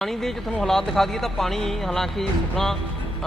ਪਾਣੀ ਦੇ ਜੇ ਤੁਹਾਨੂੰ ਹਾਲਾਤ ਦਿਖਾ ਦਈਏ ਤਾਂ ਪਾਣੀ ਹਾਲਾਂਕਿ ਸੁਖਨਾ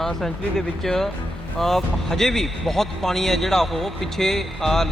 ਅ, ਸੈਂਚੁਰੀ ਦੇ ਵਿੱਚ ਹਜੇ ਵੀ ਬਹੁਤ ਪਾਣੀ ਹੈ ਜਿਹੜਾ ਉਹ ਪਿੱਛੇ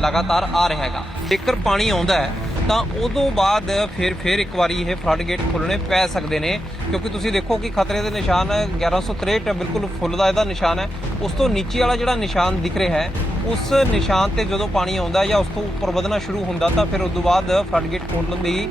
ਲਗਾਤਾਰ ਆ ਰਿਹਾ ਹੈਗਾ। ਜੇਕਰ ਪਾਣੀ ਆਉਂਦਾ ਹੈ ਤਾਂ ਉਦੋਂ ਬਾਅਦ ਫਿਰ ਫਿਰ ਇੱਕ ਵਾਰੀ ਇਹ ਫਲੱਡ ਗੇਟ ਖੁੱਲਣੇ ਪੈ ਸਕਦੇ ਨੇ। ਕਿਉਂਕਿ ਤੁਸੀਂ ਦੇਖੋ ਕਿ ਖਤਰੇ ਦੇ ਨਿਸ਼ਾਨ 1163 ਬਿਲਕੁਲ ਫੁੱਲ ਦਾ ਇਹਦਾ ਨਿਸ਼ਾਨ ਹੈ। ਉਸ ਤੋਂ ਨੀਚੇ ਵਾਲਾ ਜਿਹੜਾ ਨਿਸ਼ਾਨ ਦਿਖ ਰਿਹਾ ਹੈ ਉਸ ਨਿਸ਼ਾਨ ਤੇ ਜਦੋਂ ਪਾਣੀ ਆਉਂਦਾ ਜਾਂ ਉਸ ਤੋਂ ਉੱਪਰ ਵਧਣਾ ਸ਼ੁਰੂ ਹੁੰਦਾ ਤਾਂ ਫਿਰ ਉਸ ਤੋਂ ਬਾਅਦ ਫਲੱਡ ਗੇਟ ਖੋਲ੍ਹਣ ਦੀ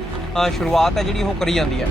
ਸ਼ੁਰੂਆਤ ਹੈ ਜਿਹੜੀ ਉਹ ਕਰੀ ਜਾਂਦੀ ਹੈ।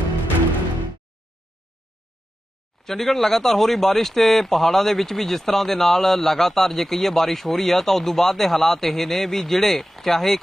ਚੰਡੀਗੜ੍ਹ ਲਗਾਤਾਰ ਹੋ ਰਹੀ ਬਾਰਿਸ਼ ਤੇ ਪਹਾੜਾਂ ਦੇ ਵਿੱਚ ਵੀ ਜਿਸ ਤਰ੍ਹਾਂ ਦੇ ਨਾਲ ਲਗਾਤਾਰ ਜੇ ਕਹੀਏ ਬਾਰਿਸ਼ ਹੋ ਰਹੀ ਹੈ, ਤਾਂ ਉਸ ਤੋਂ ਬਾਅਦ ਦੇ ਹਾਲਾਤ ਇਹ ਨੇ ਵੀ ਜਿਹੜੇ ਚਾਹੇ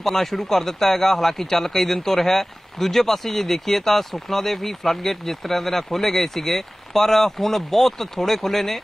ਪਨਾ ਸ਼ੁਰੂ ਕਰ ਦਿੱਤਾ ਹੈਗਾ ਹਾਲਾਂਕਿ ਚੱਲ ਕਈ ਦਿਨ ਤੋਂ ਰਿਹਾ ਦੂਜੇ ਪਾਸੇ ਜੇ ਦੇਖੀਏ ਤਾਂ ਸੁਖਨਾ ਦੇ ਵੀ ਫਲੱਡ ਗੇਟ ਜਿਸ ਤਰ੍ਹਾਂ ਦੇ ਨਾਲ ਖੋਲੇ ਗਏ ਸੀਗੇ ਪਰ ਹੁਣ ਬਹੁਤ ਥੋੜੇ ਖੁੱਲੇ ਨੇ।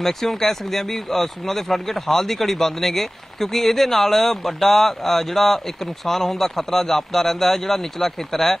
ਮੈਕਸਿਮਮ ਕਹਿ ਸਕਦੇ ਹਾਂ ਵੀ ਸੁਖਨਾ ਦੇ ਫਲੱਡ ਗੇਟ ਹਾਲ ਦੀ ਘੜੀ ਬੰਦ ਨੇਗੇ ਕਿਉਂਕਿ ਇਹਦੇ ਨਾਲ ਵੱਡਾ ਜਿਹੜਾ ਇੱਕ ਨੁਕਸਾਨ ਹੋਣ ਦਾ ਖਤਰਾ ਜਾਪਦਾ ਰਹਿੰਦਾ ਹੈ ਜਿਹੜਾ ਨਿਚਲਾ ਖੇਤਰ ਹੈ।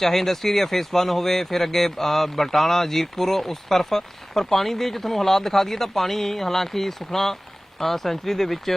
ਚਾਹੇ ਇੰਡਸਟਰੀ ਏਰੀਆ ਫੇਸ 1 ਹੋਵੇ ਫਿਰ ਅੱਗੇ ਬਲਟਾਣਾ ਜੀਰਪੁਰ ਉਸ ਤਰਫ। ਪਰ ਪਾਣੀ ਦੇ ਜੇ ਤੁਹਾਨੂੰ ਹਾਲਾਤ ਦਿਖਾ ਦਈਏ ਤਾਂ ਪਾਣੀ ਹਾਲਾਂਕਿ ਸੁਖਨਾ ਅ, ਸੈਂਚੁਰੀ ਦੇ ਵਿੱਚ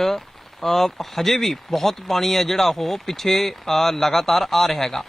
ਹਜੇ ਵੀ ਬਹੁਤ ਪਾਣੀ ਹੈ ਜਿਹੜਾ ਉਹ ਪਿੱਛੇ ਲਗਾਤਾਰ ਆ ਰਿਹਾ ਹੈਗਾ।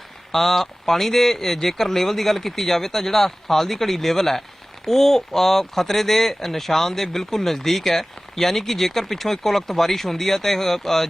ਪਾਣੀ ਦੇ ਜੇਕਰ ਲੈਵਲ ਦੀ ਗੱਲ ਕੀਤੀ ਜਾਵੇ ਤਾਂ ਜਿਹੜਾ ਹਾਲ ਦੀ ਘੜੀ ਲੈਵਲ ਹੈ, ਉਹ ਖਤਰੇ ਦੇ ਨਿਸ਼ਾਨ ਦੇ ਬਿਲਕੁਲ ਨਜ਼ਦੀਕ ਹੈ। ਯਾਨੀ ਕਿ ਜੇਕਰ ਪਿੱਛੋਂ ਇੱਕੋ ਲਖਤ ਬਾਰਿਸ਼ ਹੁੰਦੀ ਹੈ ਤੇ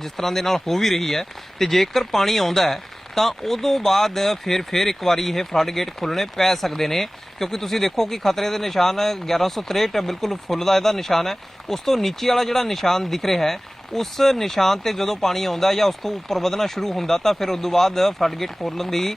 ਜਿਸ ਤਰ੍ਹਾਂ ਦੇ ਨਾਲ ਹੋ ਵੀ ਰਹੀ ਹੈ ਤੇ ਜੇਕਰ ਪਾਣੀ ਆਉਂਦਾ ਹੈ, ਤਾਂ ਉਦੋਂ ਬਾਅਦ ਫਿਰ ਫਿਰ ਇੱਕ ਵਾਰੀ ਇਹ ਫਲੱਡ ਗੇਟ ਖੁੱਲਣੇ ਪੈ ਸਕਦੇ ਨੇ। ਕਿਉਂਕਿ ਤੁਸੀਂ ਦੇਖੋ ਕਿ ਖਤਰੇ ਦੇ ਨਿਸ਼ਾਨ 1163 ਬਿਲਕੁਲ ਫੁੱਲ ਦਾ ਇਹਦਾ ਨਿਸ਼ਾਨ ਹੈ। ਉਸ ਤੋਂ ਨੀਚੇ ਵਾਲਾ ਜਿਹੜਾ ਨਿਸ਼ਾਨ ਦਿਖ ਰਿਹਾ ਹੈ ਉਸ ਨਿਸ਼ਾਨ ਤੇ ਜਦੋਂ ਪਾਣੀ ਆਉਂਦਾ ਜਾਂ ਉਸ ਤੋਂ ਉੱਪਰ ਵਧਣਾ ਸ਼ੁਰੂ ਹੁੰਦਾ ਤਾਂ ਫਿਰ ਉਸ ਤੋਂ ਬਾਅਦ ਫਲੱਡਗੇਟ ਖੋਲਣ ਦੀ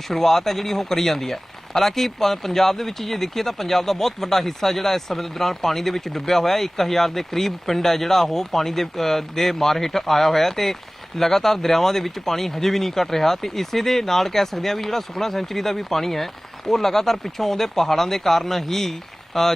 ਸ਼ੁਰੂਆਤ ਹੈ ਜਿਹੜੀ ਉਹ ਕਰੀ ਜਾਂਦੀ ਹੈ। ਹਾਲਾਂਕਿ ਪ- ਪੰਜਾਬ ਦੇ ਵਿੱਚ ਜੇ ਦੇਖੀਏ ਤਾਂ ਪੰਜਾਬ ਦਾ ਬਹੁਤ ਵੱਡਾ ਹਿੱਸਾ ਜਿਹੜਾ ਇਸ ਸਮੇਂ ਦੇ ਦੌਰਾਨ ਪਾਣੀ ਦੇ ਵਿੱਚ ਡੁੱਬਿਆ ਹੋਇਆ ਹੈ। 1000 ਦੇ ਕਰੀਬ ਪਿੰਡ ਹੈ ਜਿਹੜਾ ਉਹ ਪਾਣੀ ਦੇ ਦੇ ਮਾਰ ਹੇਠ ਆਇਆ ਹੋਇਆ ਹੈ ਤੇ ਲਗਾਤਾਰ ਦਰਿਆਵਾਂ ਦੇ ਵਿੱਚ ਪਾਣੀ ਹਜੇ ਵੀ ਨਹੀਂ ਘਟ ਰਿਹਾ ਤੇ ਇਸੇ ਦੇ ਨਾਲ ਕਹਿ ਸਕਦੇ ਹਾਂ ਵੀ ਜਿਹੜਾ ਸੁਖਨਾ ਸੈਂਚਰੀ ਦਾ ਵੀ ਪਾਣੀ ਹੈ, ਉਹ ਲਗਾਤਾਰ ਪਿੱਛੋਂ ਆਉਂਦੇ ਪਹਾੜਾਂ ਦੇ ਕਾਰਨ ਹੀ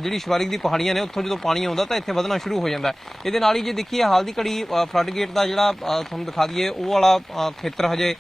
ਜਿਹੜੀ ਸ਼ਿਵਾਲਿਕ ਦੀ ਪਹਾੜੀਆਂ ਨੇ ਉੱਥੋਂ ਜਦੋਂ ਪਾਣੀ ਆਉਂਦਾ ਤਾਂ ਇੱਥੇ ਵਧਣਾ ਸ਼ੁਰੂ ਹੋ ਜਾਂਦਾ ਇਹਦੇ ਨਾਲ ਹੀ ਜੇ ਦੇਖੀਏ ਹਾਲ ਦੀ ਘੜੀ ਅ, ਫਲੱਡ ਗੇਟ ਦਾ ਜਿਹੜਾ ਤੁਹਾਨੂੰ ਦਿਖਾ ਦਈਏ ਉਹ ਵਾਲਾ ਖੇਤਰ ਹਜੇ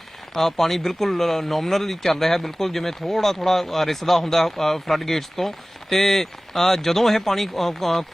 ਪਾਣੀ ਬਿਲਕੁਲ ਨੋਮਨਲੀ ਚੱਲ ਰਿਹਾ ਬਿਲਕੁਲ ਜਿਵੇਂ ਥੋੜਾ ਥੋੜਾ ਰਿਸਦਾ ਹੁੰਦਾ ਫਲੱਡ ਗੇਟਸ ਤੋਂ। ਤੇ ਜਦੋਂ ਇਹ ਪਾਣੀ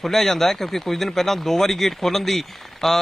ਖੁੱਲਿਆ ਜਾਂਦਾ ਹੈ ਕਿਉਂਕਿ ਕੁਝ ਦਿਨ ਪਹਿਲਾਂ ਦੋ ਵਾਰੀ ਗੇਟ ਖੋਲਣ ਦੀ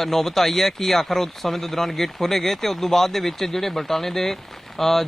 ਨੌਬਤ ਆਈ ਹੈ ਕਿ ਆਖਰ ਉਸ ਸਮੇਂ ਦੇ ਦੌਰਾਨ ਗੇਟ ਖੋਲੇ ਗਏ। ਤੇ ਉਸ ਤੋਂ ਬਾਅਦ ਦੇ ਵਿੱਚ ਜਿਹੜੇ ਬਲਟਾਣੇ ਦੇ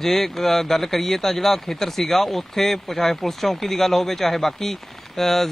ਜੇ ਗੱਲ ਕਰੀਏ ਤਾਂ ਜਿਹੜਾ ਖੇਤਰ ਸੀਗਾ ਉੱਥੇ ਚਾਹੇ ਪੁਲਿਸ ਚੌਂਕੀ ਦੀ ਗੱਲ ਹੋਵੇ ਚਾਹੇ ਬਾਕੀ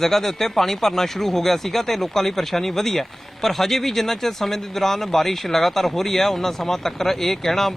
ਜਗ੍ਹਾ ਦੇ ਉੱਤੇ ਪਾਣੀ ਭਰਨਾ ਸ਼ੁਰੂ ਹੋ ਗਿਆ ਸੀਗਾ ਤੇ ਲੋਕਾਂ ਲਈ ਪਰੇਸ਼ਾਨੀ ਵਧੀ ਹੈ। ਪਰ ਹਜੇ ਵੀ ਜਿੰਨਾ ਚਿਰ ਸਮੇਂ ਦੇ ਦੌਰਾਨ ਬਾਰਿਸ਼ ਲਗਾਤਾਰ ਹੋ ਰਹੀ ਹੈ, ਉਹਨਾਂ ਸਮਾਂ ਤੱਕ ਇਹ ਕਹਿਣਾ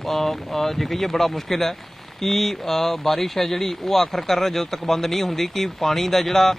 ਜੇ ਕਹੀਏ ਬੜਾ ਮੁਸ਼ਕਿਲ ਹੈ ਕਿ ਬਾਰਿਸ਼ ਹੈ ਜਿਹੜੀ, ਉਹ ਆਖਰਕਾਰ ਜਦੋਂ ਤੱਕ ਬੰਦ ਨਹੀਂ ਹੁੰਦੀ ਕਿ ਪਾਣੀ ਦਾ ਜਿਹੜਾ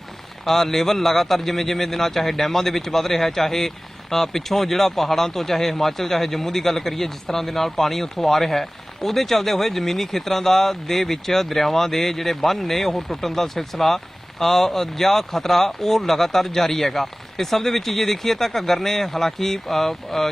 ਲੈਵਲ ਲਗਾਤਾਰ ਜਿਵੇਂ ਜਿਵੇਂ ਦੇ ਨਾਲ ਚਾਹੇ ਡੈਮਾਂ ਦੇ ਵਿੱਚ ਵੱਧ ਰਿਹਾ ਹੈ, ਚਾਹੇ ਪਿੱਛੋਂ ਜਿਹੜਾ ਪਹਾੜਾਂ ਤੋਂ, ਚਾਹੇ ਹਿਮਾਚਲ, ਚਾਹੇ ਜੰਮੂ ਦੀ ਗੱਲ ਕਰੀਏ, ਜਿਸ ਤਰ੍ਹਾਂ ਦੇ ਨਾਲ ਪਾਣੀ ਉੱਥੋਂ ਆ ਰਿਹਾ ਹੈ, ਉਹਦੇ ਚੱਲਦੇ ਹੋਏ ਜ਼ਮੀਨੀ ਖੇਤਰਾਂ ਦਾ, ਦੇ ਵਿੱਚ ਦਰਿਆਵਾਂ ਦੇ ਜਿਹੜੇ ਬੰਨ ਨੇ, ਉਹ ਟੁੱਟਣ ਦਾ ਸਿਲਸਿਲਾ ਜਾਂ ਖਤਰਾ ਉਹ ਲਗਾਤਾਰ ਜਾਰੀ ਹੈਗਾ। ਇਸ ਸਭ ਦੇ ਵਿੱਚ ਜੇ ਦੇਖੀਏ ਤਾਂ ਘੱਗਰ ਨੇ ਹਾਲਾਂਕਿ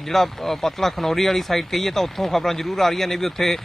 ਜਿਹੜਾ ਪਤਲਾ ਖਨੌਰੀ ਵਾਲੀ ਸਾਈਡ ਕਹੀਏ ਤਾਂ ਉੱਥੋਂ ਖਬਰਾਂ ਜ਼ਰੂਰ ਆ ਰਹੀਆਂ ਨੇ ਵੀ ਉੱਥੇ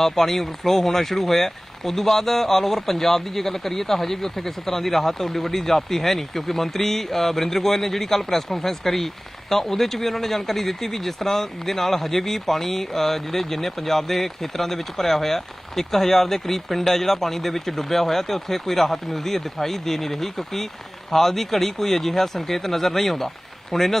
ਪਾਣੀ ਓਵਰਫਲੋ ਹੋਣਾ ਸ਼ੁਰੂ ਹੋਇਆ। ਉਸ ਤੋਂ ਬਾਅਦ ਆਲ ਓਵਰ ਪੰਜਾਬ ਦੀ ਜੇ ਗੱਲ ਕਰੀਏ ਤਾਂ ਹਜੇ ਵੀ ਉੱਥੇ ਕਿਸੇ ਤਰ੍ਹਾਂ ਦੀ ਰਾਹਤ ਉੱਡੀ ਵੱਡੀ ਜਾਪਤੀ ਹੈ ਨਹੀਂ ਕਿਉਂਕਿ ਮੰਤਰੀ ਅ, ਵਰਿੰਦਰ ਗੋਇਲ ਨੇ ਜਿਹੜੀ ਕੱਲ ਪ੍ਰੈਸ ਕਾਨਫਰੰਸ ਕਰੀ ਤਾਂ ਉਹਦੇ 'ਚ ਵੀ ਉਹਨਾਂ ਨੇ ਜਾਣਕਾਰੀ ਦਿੱਤੀ ਵੀ ਜਿਸ ਤਰ੍ਹਾਂ ਦੇ ਨਾਲ ਹਜੇ ਵੀ ਪਾਣੀ ਜਿਹੜੇ ਜਿੰਨੇ ਪੰਜਾਬ ਦੇ ਖੇਤਰਾਂ ਦੇ ਵਿੱਚ ਭਰਿਆ ਹੋਇਆ ਹੈ, 1000 ਦੇ ਕਰੀਬ ਪਿੰਡ ਹੈ ਜਿਹੜਾ ਪਾਣੀ ਦੇ ਵਿੱਚ ਡੁੱਬਿਆ ਹੋਇਆ ਤੇ ਉੱਥੇ ਕੋਈ ਰਾਹਤ ਮਿਲਦੀ ਹੈ ਦਿਖਾਈ ਦੇ ਨਹੀਂ ਰਹੀ ਕਿਉਂਕਿ ਹਾਲ ਦੀ ਘੜੀ ਕੋਈ ਅਜਿਹਾ ਸੰਕੇਤ ਨਜ਼ਰ ਨਹੀਂ ਆਉਂਦਾ। ਹੁਣ ਇਹਨਾਂ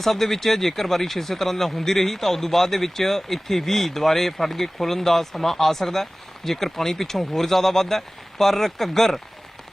ਸਭ ਦੇ ਵਿੱਚ ਜੇਕਰ ਬਾਰਿਸ਼ ਇਸੇ ਤਰ੍ਹਾਂ ਨਾਲ ਹੁੰਦੀ ਰਹੀ ਤਾਂ ਉਦੋਂ ਬਾਅਦ ਦੇ ਵਿੱਚ ਇੱਥੇ ਵੀ ਦੁਬਾਰੇ ਫੜ ਕੇ ਖੋਲਣ ਦਾ ਸਮਾਂ ਆ ਸਕਦਾ ਜੇਕਰ ਪਾਣੀ ਪਿੱਛੋਂ ਹੋਰ ਜ਼ਿਆਦਾ ਵੱਧਦਾ ਪਰ ਘੱਗਰ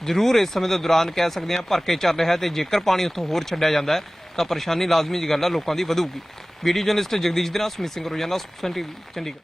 ਜ਼ਰੂਰ ਇਸ ਸਮੇਂ ਦੇ ਦੌਰਾਨ ਕਹਿ ਸਕਦੇ ਹਾਂ ਭਰ ਕੇ ਚੱਲ ਰਿਹਾ ਹੈ ਤੇ ਜੇਕਰ ਪਾਣੀ ਉੱਥੋਂ ਹੋਰ ਛੱਡਿਆ ਜਾਂਦਾ ਹੈ, ਤਾਂ ਪਰੇਸ਼ਾਨੀ ਲਾਜ਼ਮੀ ਜੀ ਗੱਲ ਹੈ, ਲੋਕਾਂ ਦੀ ਵਧੂਗੀ। ਵੀਡੀਓ ਜਰਨਲਿਸਟ ਜਗਦੀਸ਼ ਦੇ ਨਾਲ ਸਮਿਤ ਸਿੰਘ ਰੋਜ਼ਾਨਾ ਸੁਪਸਨ ਟੀਵੀ, ਚੰਡੀਗੜ੍ਹ।